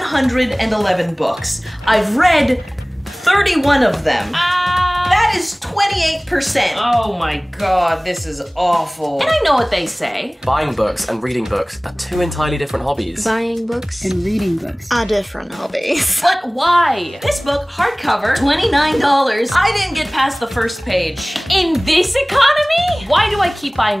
111 books. I've read 31 of them. Ah. That is 28%. Oh my god, this is awful. And I know what they say. Buying books and reading books are two entirely different hobbies. Buying books and reading books are different hobbies. But why? This book, hardcover, $29. I didn't get past the first page. In this economy? Why do I keep buying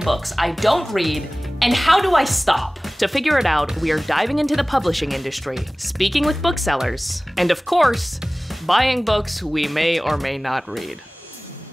books I don't read, and how do I stop? To figure it out, we are diving into the publishing industry, speaking with booksellers, and of course, buying books we may or may not read.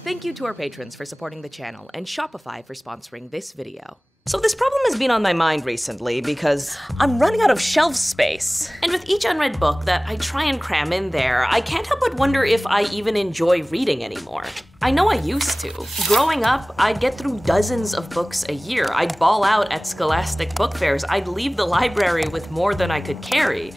Thank you to our patrons for supporting the channel and Shopify for sponsoring this video. So this problem has been on my mind recently because I'm running out of shelf space. And with each unread book that I try and cram in there, I can't help but wonder if I even enjoy reading anymore. I know I used to. Growing up, I'd get through dozens of books a year. I'd ball out at scholastic book fairs. I'd leave the library with more than I could carry.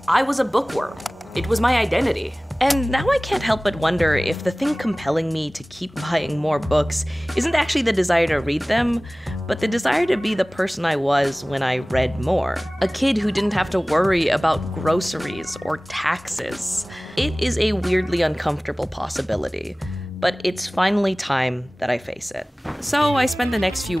I was a bookworm. It was my identity. And now I can't help but wonder if the thing compelling me to keep buying more books isn't actually the desire to read them, but the desire to be the person I was when I read more. A kid who didn't have to worry about groceries or taxes. It is a weirdly uncomfortable possibility, but it's finally time that I face it. So I spent the next few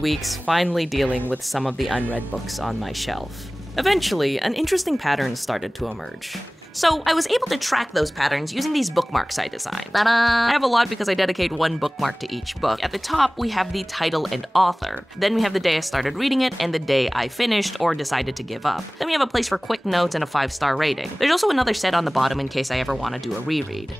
weeks finally dealing with some of the unread books on my shelf. Eventually, an interesting pattern started to emerge. So I was able to track those patterns using these bookmarks I designed. I have a lot because I dedicate one bookmark to each book. At the top, we have the title and author. Then we have the day I started reading it and the day I finished or decided to give up. Then we have a place for quick notes and a five star rating. There's also another set on the bottom in case I ever want to do a reread.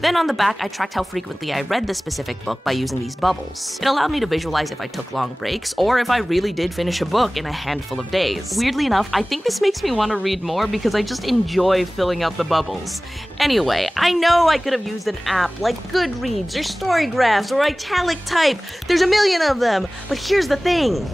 Then on the back, I tracked how frequently I read the specific book by using these bubbles. It allowed me to visualize if I took long breaks or if I really did finish a book in a handful of days. Weirdly enough, I think this makes me want to read more because I just enjoy filling out the bubbles bubbles. Anyway, I know I could have used an app like Goodreads or Storygraphs or Italic Type. There's a million of them. But here's the thing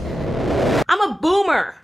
I'm a boomer.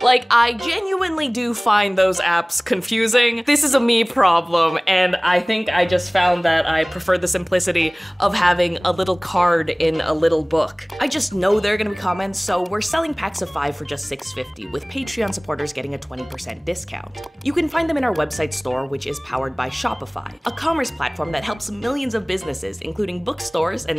Like, I genuinely do find those apps confusing. This is a me problem, and I think I just found that I prefer the simplicity of having a little card in a little book. I just know there are gonna be comments, so we're selling packs of five for just $6.50, with Patreon supporters getting a 20% discount. You can find them in our website store, which is powered by Shopify, a commerce platform that helps millions of businesses, including bookstores and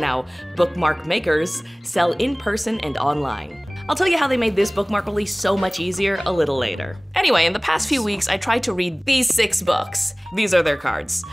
now bookmark makers, sell in person and online. I'll tell you how they made this bookmark release so much easier a little later. Anyway, in the past few weeks, I tried to read these six books. These are their cards.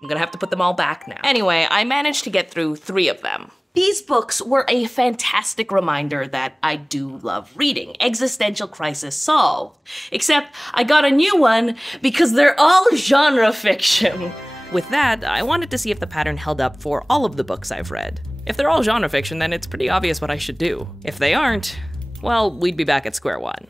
I'm gonna have to put them all back now. Anyway, I managed to get through three of them. These books were a fantastic reminder that I do love reading. Existential Crisis Solved. Except I got a new one because they're all genre fiction. With that, I wanted to see if the pattern held up for all of the books I've read. If they're all genre fiction, then it's pretty obvious what I should do. If they aren't, well, we'd be back at square one.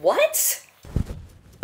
What?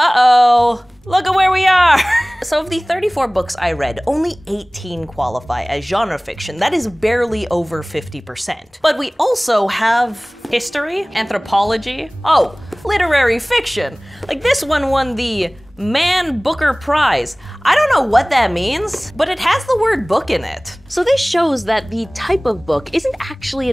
Uh-oh, look at where we are. so of the 34 books I read, only 18 qualify as genre fiction. That is barely over 50%. But we also have history, anthropology, oh, literary fiction. Like this one won the Man Booker Prize. I don't know what that means, but it has the word book in it. So this shows that the type of book isn't actually a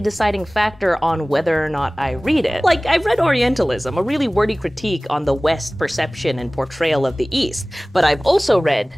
deciding factor on whether or not I read it. Like, I've read Orientalism, a really wordy critique on the West perception and portrayal of the East, but I've also read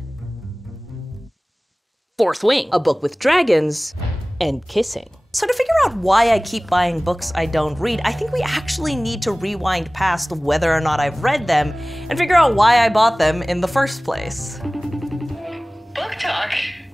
Fourth Wing, a book with dragons and kissing. So to figure out why I keep buying books I don't read, I think we actually need to rewind past whether or not I've read them and figure out why I bought them in the first place. Book talk,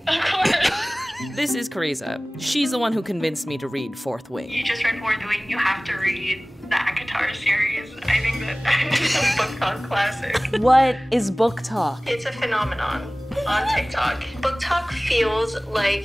of course. this is Kariza. She's the one who convinced me to read Fourth Wing. You just read Fourth Wing, you have to read the ACOTAR series. I think that is a BookTok classic. What is BookTok? It's a phenomenon on TikTok. BookTok feels like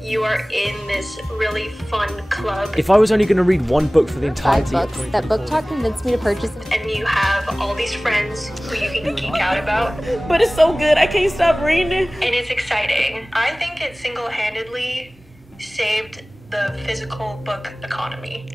you are in this really fun club. If I was only going to read one book for the entire Five books that BookTok convinced me to purchase. It. And you have all these friends who you can geek out about. But it's so good, I can't stop reading it. And it's exciting. I think it single-handedly saved the physical book economy.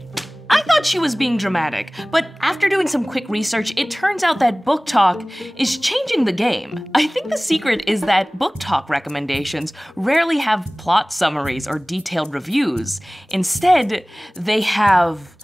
I thought she was being dramatic, but after doing some quick research, it turns out that BookTok is changing the game. I think the secret is that BookTok recommendations rarely have plot summaries or detailed reviews. Instead, they have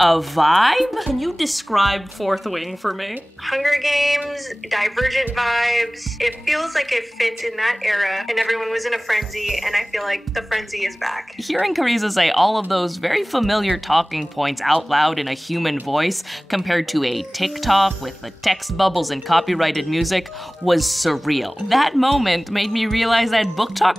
A vibe? Can you describe Fourth Wing for me? Hunger Games, Divergent vibes. It feels like it fits in that era, and everyone was in a frenzy, and I feel like the frenzy is back. Hearing Kariza say all of those very familiar talking points out loud in a human voice compared to a TikTok with the text bubbles and copyrighted music was surreal. That moment made me realize that BookTok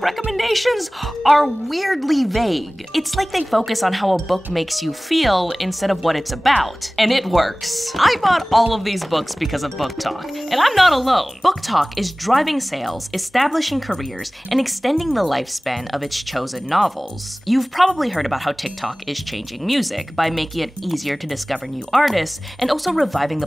recommendations are weirdly vague. It's like they focus on how a book makes you feel instead of what it's about. And it works. I bought all of these books because of BookTok, and I'm not alone. BookTok is driving sales, establishing careers, and extending the lifespan of its chosen novels. You've probably heard about how TikTok is changing music by making it easier to discover new artists and also reviving the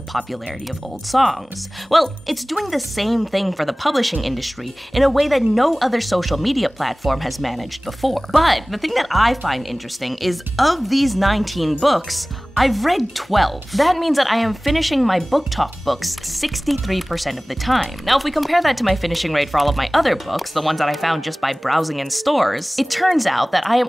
popularity of old songs. Well, it's doing the same thing for the publishing industry in a way that no other social media platform has managed before. But the thing that I find interesting is of these 19 books, I've read 12. That means that I am finishing my BookTok books 63% of the time. Now, if we compare that to my finishing rate for all of my other books, the ones that I found just by browsing in stores, it turns out that I am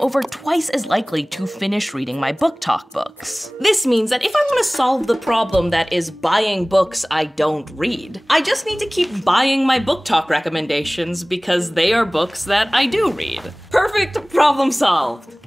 over twice as likely to finish reading my BookTok books. This means that if I want to solve the problem that is buying books I don't read, I just need to keep buying my BookTok recommendations because they are books that I do read. Perfect problem solved.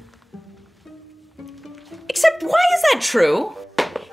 Except why is that true?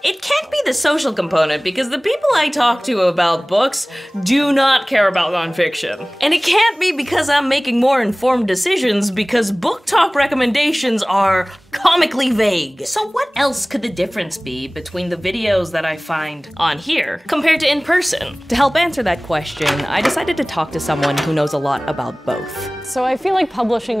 It can't be the social component because the people I talk to about books do not care about nonfiction. And it can't be because I'm making more informed decisions because BookTok recommendations are comically vague. So what else could the difference be between the videos that I find on here compared to in person? To help answer that question, I decided to talk to someone who knows a lot about both. So I feel like publishing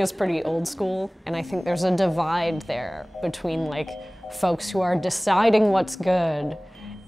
is pretty old school, and I think there's a divide there between like folks who are deciding what's good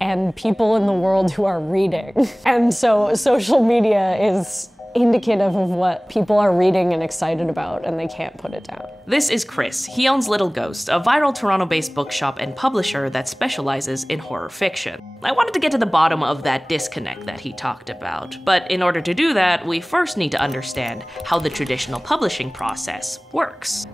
and people in the world who are reading. And so social media is indicative of what people are reading and excited about, and they can't put it down. This is Chris. He owns Little Ghost, a viral Toronto based bookshop and publisher that specializes in horror fiction. I wanted to get to the bottom of that disconnect that he talked about, but in order to do that, we first need to understand how the traditional publishing process works.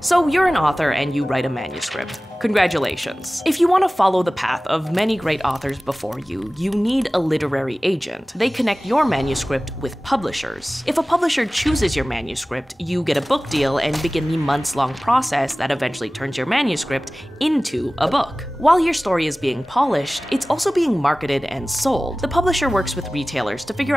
So, you're an author and you write a manuscript. Congratulations. If you want to follow the path of many great authors before you, you need a literary agent. They connect your manuscript with publishers. If a publisher chooses your manuscript, you get a book deal and begin the months long process that eventually turns your manuscript into a book. While your story is being polished, it's also being marketed and sold. The publisher works with retailers to figure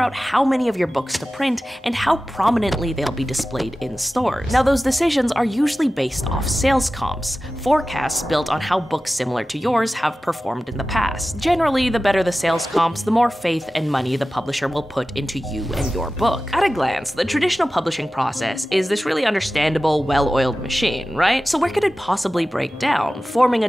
out how many of your books to print and how prominently they'll be displayed in stores. Now, those decisions are usually based off sales comps, forecasts built on how books similar to yours have performed in the past. Generally, the better the sales comps, the more faith and money the publisher will put into you and your book. At a glance, the traditional publishing process is this really understandable, well-oiled machine, right? So where could it possibly break down, forming a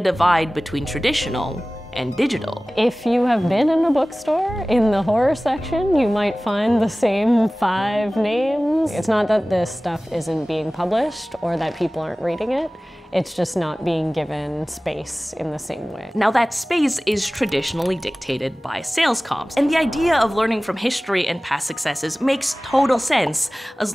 divide between traditional and digital. If you have been in a bookstore, in the horror section, you might find the same five names. It's not that this stuff isn't being published or that people aren't reading it. It's just not being given space in the same way. Now that space is traditionally dictated by sales comps, and the idea of learning from history and past successes makes total sense as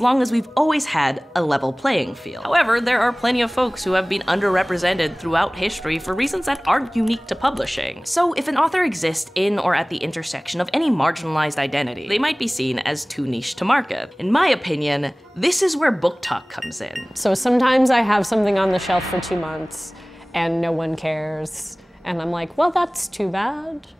long as we've always had a level playing field. However, there are plenty of folks who have been underrepresented throughout history for reasons that aren't unique to publishing. So if an author exists in or at the intersection of any marginalized identity, they might be seen as too niche to market. In my opinion, this is where BookTok comes in. So sometimes I have something on the shelf for two months and no one cares. And I'm like, well, that's too bad.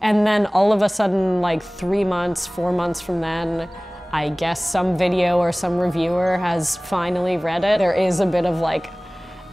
And then all of a sudden, like three months, four months from then, I guess some video or some reviewer has finally read it. There is a bit of like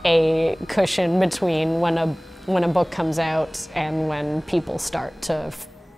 a cushion between when a when a book comes out and when people start to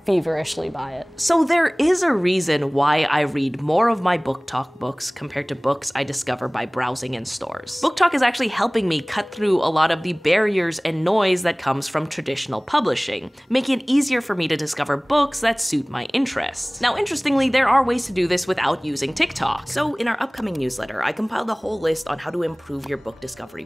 feverishly buy it. So there is a reason why I read more of my BookTok books compared to books I discover by browsing in stores. BookTok is actually helping me cut through a lot of the barriers and noise that comes from traditional publishing, making it easier for me to discover books that suit my interests. Now interestingly, there are ways to do this without using TikTok. So in our upcoming newsletter, I compiled a whole list on how to improve your book discovery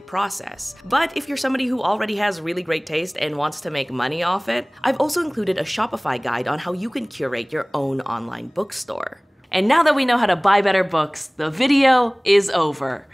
process. But if you're somebody who already has really great taste and wants to make money off it, I've also included a Shopify guide on how you can curate your own online bookstore. And now that we know how to buy better books, the video is over.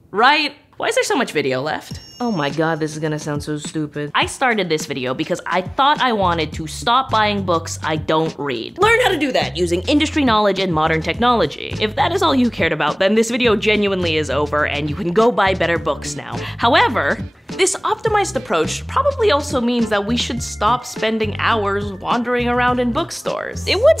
Right? Why is there so much video left? Oh my god, this is gonna sound so stupid. I started this video because I thought I wanted to stop buying books I don't read. Learn how to do that using industry knowledge and modern technology. If that is all you cared about, then this video genuinely is over and you can go buy better books now. However, this optimized approach probably also means that we should stop spending hours wandering around in bookstores. It would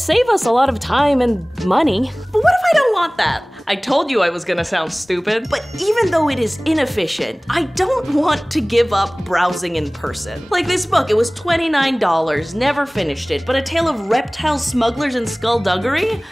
save us a lot of time and money. But what if I don't want that? I told you I was gonna sound stupid. But even though it is inefficient, I don't want to give up browsing in person. Like this book, it was $29, never finished it, but A Tale of Reptile Smugglers and Skullduggery?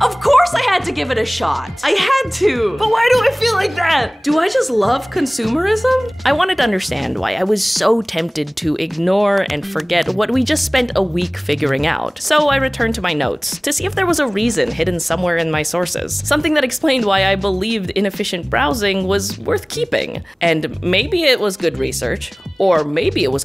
Of course I had to give it a shot. I had to. But why do I feel like that? Do I just love consumerism? I wanted to understand why I was so tempted to ignore and forget what we just spent a week figuring out. So I returned to my notes to see if there was a reason hidden somewhere in my sources. Something that explained why I believed inefficient browsing was worth keeping. And maybe it was good research, or maybe it was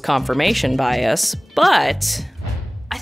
confirmation bias, but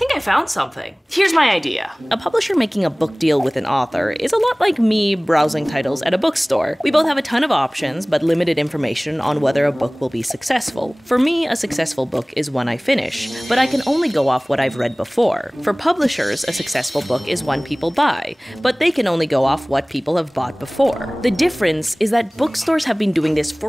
think I found something. Here's my idea. A publisher making a book deal with an author is a lot like me browsing titles at a bookstore. We both have a ton of options, but limited information on whether a book will be successful. For me, a successful book is one I finish, but I can only go off what I've read before. For publishers, a successful book is one people buy, but they can only go off what people have bought before. The difference is that bookstores have been doing this for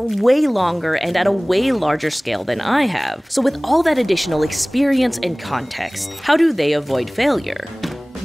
way longer and at a way larger scale than I have. So with all that additional experience and context, how do they avoid failure?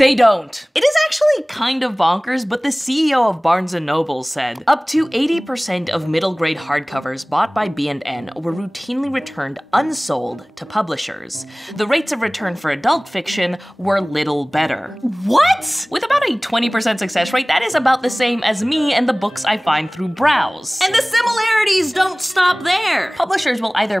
They don't. It is actually kind of bonkers, but the CEO of Barnes & Noble said, up to 80% of middle grade hardcovers bought by B&N were routinely returned unsold to publishers. The rates of return for adult fiction were little better. What? With about a 20% success rate, that is about the same as me and the books I find through Browse. And the similarities don't stop there. Publishers will either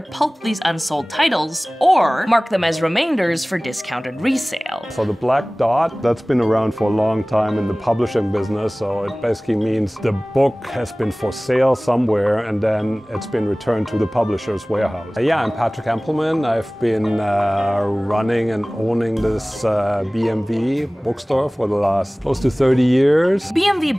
pulp these unsold titles or mark them as remainders for discounted resale. So the black dot that's been around for a long time in the publishing business. So it basically means the book has been for sale somewhere and then it's been returned to the publisher's warehouse. Uh, yeah, I'm Patrick Hempelmann. I've been uh, running and owning this uh, BMV bookstore for the last close to 30 years. BMV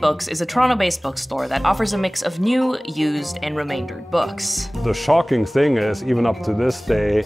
Books is a Toronto-based bookstore that offers a mix of new, used, and remaindered books. The shocking thing is, even up to this day,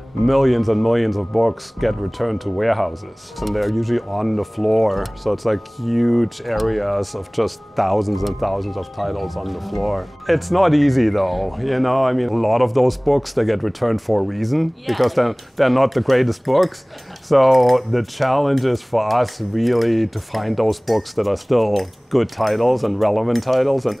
millions and millions of books get returned to warehouses and they're usually on the floor. So it's like huge areas of just thousands and thousands of titles on the floor. It's not easy though you know? I mean a lot of those books they get returned for a reason yeah. because they're, they're not the greatest books. So the challenge is for us really to find those books that are still good titles and relevant titles and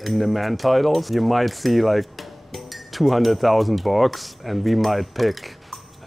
in demand titles. You might see like 200,000 books and we might pick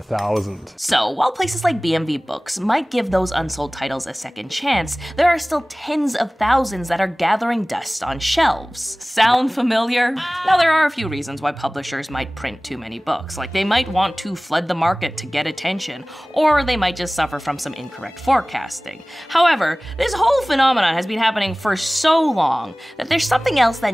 thousand. So, while places like BMV Books might give those unsold titles a second chance, there are still tens of thousands that are gathering dust on shelves. Sound familiar? Now, there are a few reasons why publishers might print too many books, like they might want to flood the market to get attention, or they might just suffer from some incorrect forecasting. However, this whole phenomenon has been happening for so long that there's something else that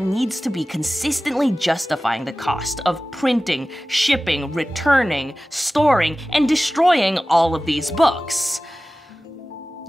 needs to be consistently justifying the cost of printing, shipping, returning, storing, storing and destroying all of these books.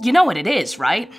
You know what it is, right?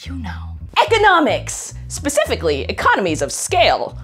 You know. Economics! Specifically, economies of scale.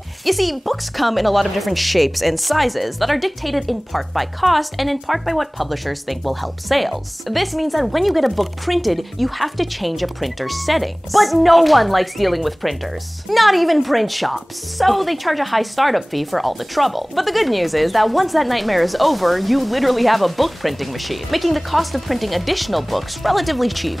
You see, books come in a lot of different shapes and sizes that are dictated in part by cost and in part by what publishers think will help sales. This means that when you get a book printed, you have to change a printer's settings. But no one likes dealing with printers. Not even print shops. So they charge a high startup fee for all the trouble. But the good news is that once that nightmare is over, you literally have a book printing machine, making the cost of printing additional books relatively cheap.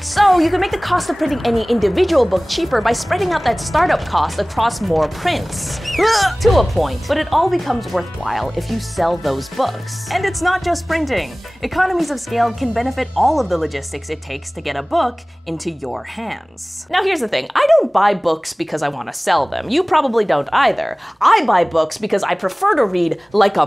So you can make the cost of printing any individual book cheaper by spreading out that startup cost across more prints to a point, but it all becomes worthwhile if you sell those books. And it's not just printing. Economies of scale can benefit all of the logistics it takes to get a book into your hands. Now here's the thing, I don't buy books because I want to sell them. You probably don't either. I buy books because I prefer to read like a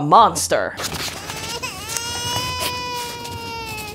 monster.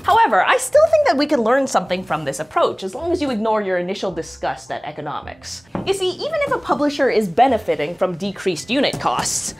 However, I still think that we can learn something from this approach as long as you ignore your initial disgust at economics. You see, even if a publisher is benefiting from decreased unit costs,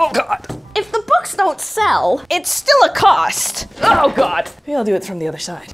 oh god, if the books don't sell, it's still a cost. Oh god. Maybe I'll do it from the other side.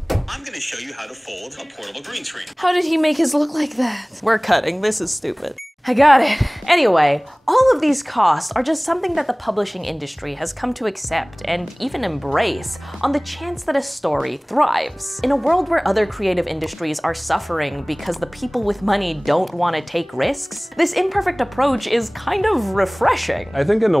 I'm going to show you how to fold a portable green screen. How did he make his look like that? We're cutting. This is stupid. I got it. Anyway, all of these costs are just something that the publishing industry has come to accept and even embrace on the chance that a story thrives. In a world where other creative industries are suffering because the people with money don't want to take risks, this imperfect approach is kind of refreshing. I think in a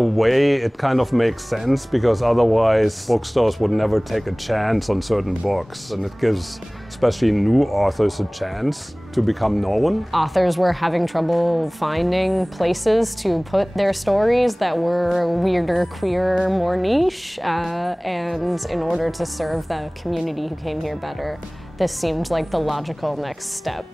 way it kind of makes sense because otherwise bookstores would never take a chance on certain books and it gives especially new authors a chance to become known. Authors were having trouble finding places to put their stories that were weirder, queer, more niche, uh, and in order to serve the community who came here better, this seemed like the logical next step.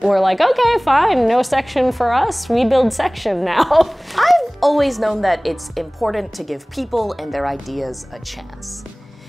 We're like, okay, fine, no section for us, we build section now. I've always known that it's important to give people and their ideas a chance.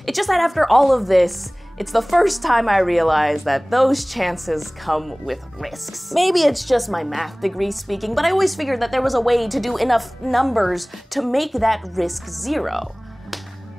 It's just that after all of this, it's the first time I realize that those chances come with risks. Maybe it's just my math degree speaking, but I always figured that there was a way to do enough numbers to make that risk zero.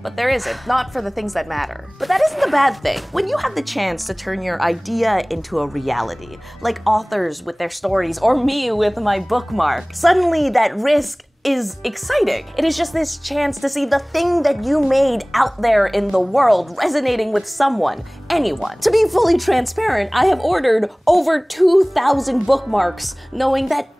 But there isn't, not for the things that matter. But that isn't the bad thing. When you have the chance to turn your idea into a reality, like authors with their stories, or me with my bookmark, suddenly that risk is exciting. It is just this chance to see the thing that you made out there in the world resonating with someone, anyone. To be fully transparent, I have ordered over 2,000 bookmarks knowing that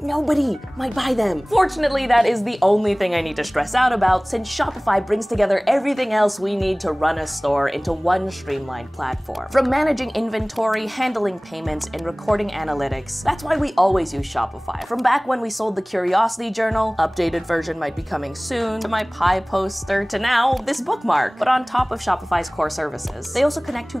nobody might buy them. Fortunately, that is the only thing I need to stress out about since Shopify brings together everything else we need to run a store into one streamlined platform. From managing inventory, handling payments, and recording analytics, that's why we always use Shopify. From back when we sold the Curiosity Journal, updated version might be coming soon, to my pie poster, to now this bookmark, but on top of Shopify's core services. They also connect to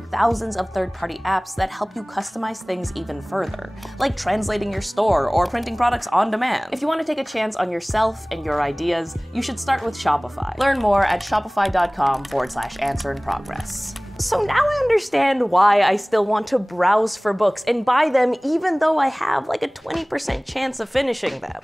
thousands of third-party apps that help you customize things even further, like translating your store or printing products on demand. If you want to take a chance on yourself and your ideas, you should start with Shopify. Learn more at shopify.com forward slash answer in progress. So now I understand why I still want to browse for books and buy them even though I have like a 20% chance of finishing them.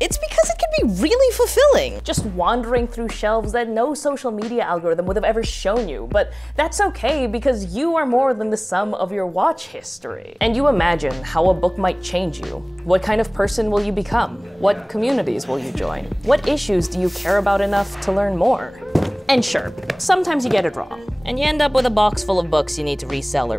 It's because it can be really fulfilling, just wandering through shelves that no social media algorithm would have ever shown you. But that's okay because you are more than the sum of your watch history. And you imagine how a book might change you. What kind of person will you become? What communities will you join? What issues do you care about enough to learn more? And sure, sometimes you get it wrong, and you end up with a box full of books you need to resell or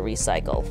recycle.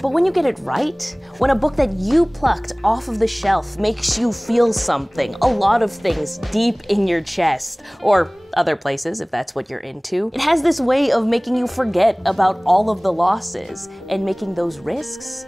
But when you get it right, when a book that you plucked off of the shelf makes you feel something, a lot of things deep in your chest, or other places if that's what you're into, it has this way of making you forget about all of the losses and making those risks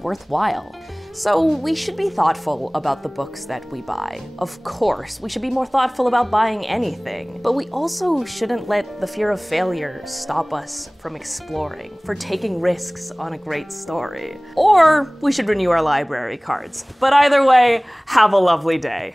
worthwhile. So we should be thoughtful about the books that we buy. Of course, we should be more thoughtful about buying anything. But we also shouldn't let the fear of failure stop us from exploring, for taking risks on a great story. Or we should renew our library cards. But either way, have a lovely day.